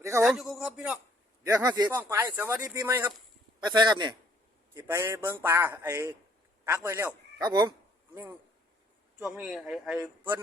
สวัสดีครับผมอยู่ครับพี่น้องเดี๋ยวห้าสิบป้องไปสวัสดีปีใหม่ครับ ไปใส่ครับนี่สิไปเบิ่งปลาไอ้ตักไว้แล้วครับผมนี่ช่วงนี้ไอ้ไอ้เพิ่น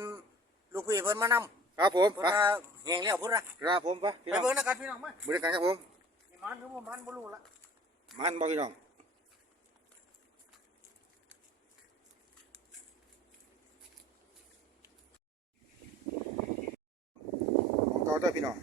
ลูกพี่เพิ่นมานำครับผมเพิ่นไปมาแหงแล้วพุ่นนะครับผมไปพี่ไปน้องเบิ่งนะครับพี่น้องมาบริการครับผมนี่มันหรือว่ามันบ่รู้ละมันบอกพี่น้องของเก่าเด้อพี่น้อง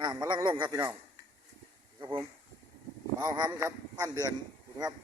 น้ำกำลังลงครับพี่น้องครับผมเมาห้ำครับพันเดือนถูกครับ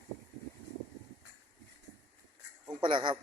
ลงไปแล้วครับ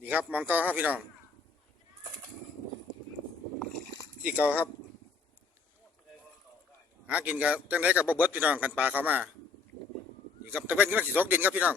นี่ครับมองเก่าครับพี่น้องที่เก่าครับากินกับจังไรกับบ่เบิดพี่น้องกันปลาเขามานี่ครับตะเวนกำลังสิซกดินครับพี่น้อง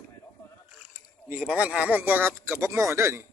นี่ก็ประมาณหาโมงกว่าครับกับบกโมงเด้อนี่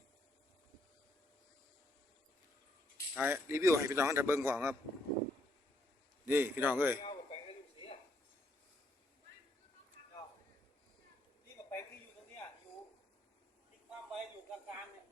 ถ่ายรีวิวให้พี่น้องได้เบิ่งของครับ นี่พี่น้องเอ้ยนี่ก็ปที่อยู่ตรงเนี้ยอยู่ที่ความไว้อยู่กลางๆเนี่ย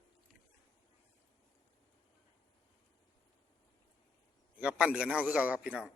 นี่ก็ปั้นเดือนเฮาคือเก่าครับพี่น้อง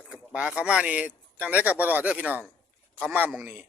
อัดกับปลาเขามานี่จังไรกับบรอดเด้อพี่น้อง เขามาหมองนี่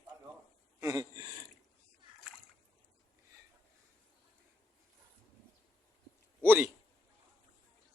โอ้นี่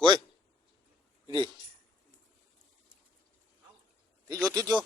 กล้ยนี่ดิติดอยู่ติดอยู่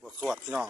บวกสวดพี่น้อง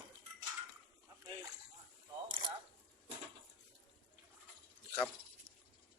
ครับ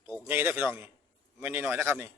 ตกใหญ่ได้พี่น้องนี่ไม่นน้อยนะครับนี่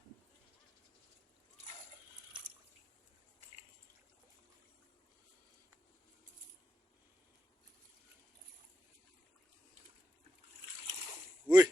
อุ้ย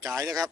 น้ำกระจายนะครับ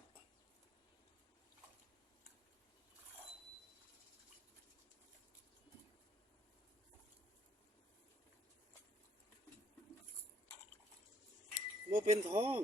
โมเป็นท้อง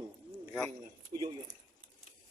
ครับกูอยู่อยู่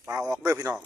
ปลาออกเด้อพี่น้อง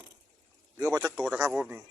เหลือบ่จักตัวนะครับผมนี่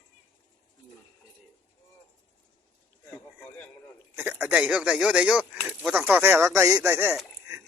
ได้เยอะได้เยอะได้เยอะบ่ต้องท้อแท้หรอกได้ได้แท้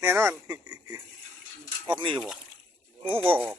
แน่นอน ออกนี่บ่โอ้บ่ออก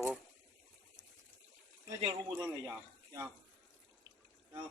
ครับผมน่าจะรู้นั่นแหละยาวยาวยาว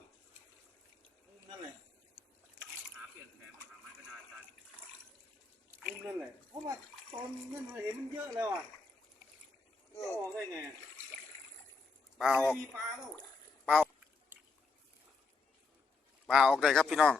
นั่นแหละมุมนั่นแหละเพราะว่าตอนนั้นเราเห็นมันเยอะแล้วอะจะออกได้ไงปลาออกมีปลาแล้วปลาออกได้ครับพี่น้อง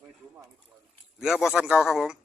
ไปถูมาไม่ควรเหลือบ่ซ้ำเก่าครับผม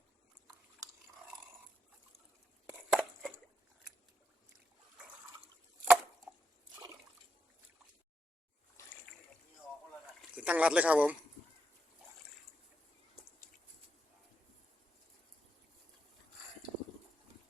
ขึ้นตั้งรัดเลยครับผม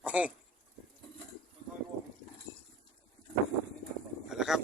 เอาเอาละครับ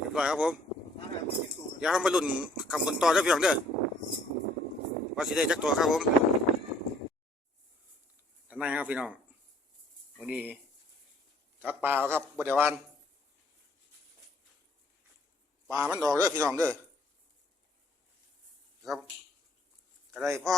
เรียบร้อยครับผมเดี๋ยวเรามาลุ้นคำคนต่อได้อพี่องเด้อว่าสิได้จักตัวครับผม ทนครับพี่น้องวันนี้กัดปลาครับบดวานปลามันออกเด้อพี่น้องเด้อครับก็ได้พ่อ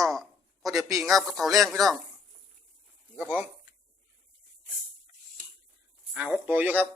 พ่อเดี๋ยวปิงครับกับเขาแรงพี่น้องนี่ครับผมอ่าหกตัวอยู่ครับ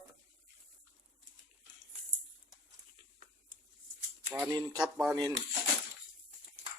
ปลานินครับปลานิน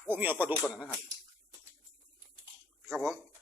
โอ้มีเอาปลาดุกก่อนนะครับครับผม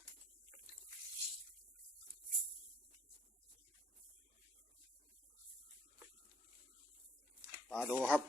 ปลาโดครับ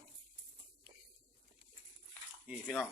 นี่พี่น้อง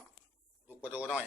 ลูกปลาโดหน่อย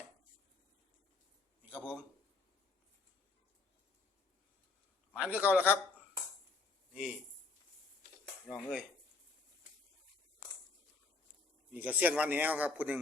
นี่ครับผมมันคือเก่าแล้วครับ นี่พี่น้องเอ้ยมีกระเซียนวันนี้ครับผู้หนึ่ง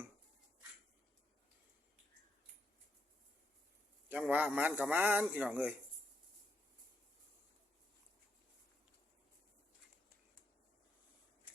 จังหวะมันกับมันพี่น้องเลย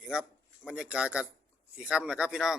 นี่ครับ บรรยากาศกับสีค่ำนะครับพี่น้อง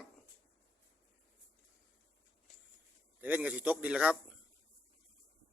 แต่เว้นกับสีตกดินแล้วครับ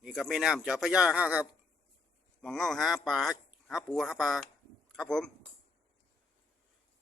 นี่กับแม่น้ำเจ้าพระยาห้าครับหมองเงาหาปลาหาปูหาปลาครับผม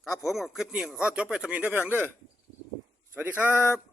ครับผมคลิปนี้ขอจบไปทำยินได้เพียงเด้อสวัสดีครับ